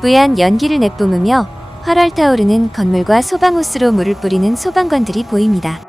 뿌얀 연기를 내뿜으며 활활 타오르는 건물과 소방호스로 물을 뿌리는 소방관들이 보입니다.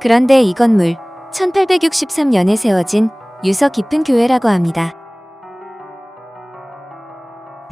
그런데 이 건물 1863년에 세워진 유서 깊은 교회라고 합니다.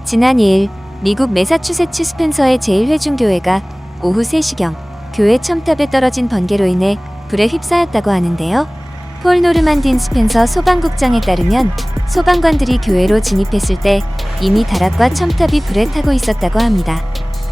지난 2일 미국 매사추세츠 스펜서의 제1회중교회가 오후 3시경 교회 첨탑에 떨어진 번개로 인해 불에 휩싸였다고 하는데요. 폴 노르만딘 스펜서 소방국장에 따르면 소방관들이 교회로 진입했을 때 이미 다락과 첨탑이 불에 타고 있었다고 합니다.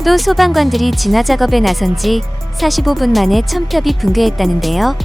또 소방관들이 진화 작업에 나선 지 45분 만에 첨탑이 붕괴했다는데요.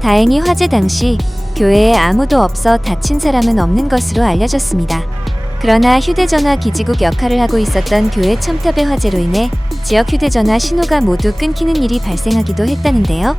다행히 화재 당시 교회에 아무도 없어 다친 사람은 없는 것으로 알려졌습니다. 그러나 휴대전화 기지국 역할을 하고 있었던 교회 첨탑의 화재로 인해 지역 휴대전화 신호가 모두 끊기는 일이 발생하기도 했다는데요.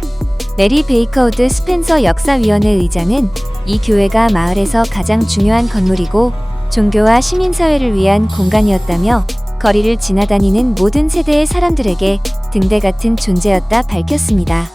메리 베이커 우드 스펜서 역사위원회 의장은 이 교회가 마을에서 가장 중요한 건물이고 종교와 시민사회를 위한 공간이었다며 거리를 지나다니는 모든 세대의 사람들에게 등대 같은 존재였다 밝혔습니다.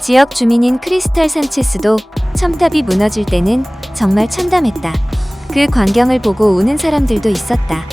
지역 주민인 크리스탈 산체스도 첨탑이 무너질 때는 정말 참담했다. 그 광경을 보고 우는 사람들도 있었다.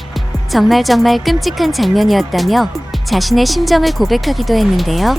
정말 정말 끔찍한 장면이었다며 자신의 심정을 고백하기도 했는데요.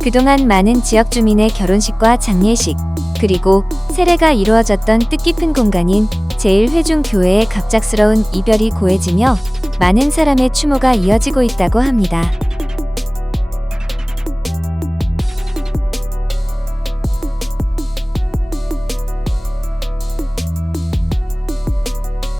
그동안 많은 지역 주민의 결혼식과 장례식, 그리고 세례가 이루어졌던 뜻깊은 공간인 제1회중 교회의 갑작스러운 이별이 고해지며 많은 사람의 추모가 이어지고 있다고 합니다.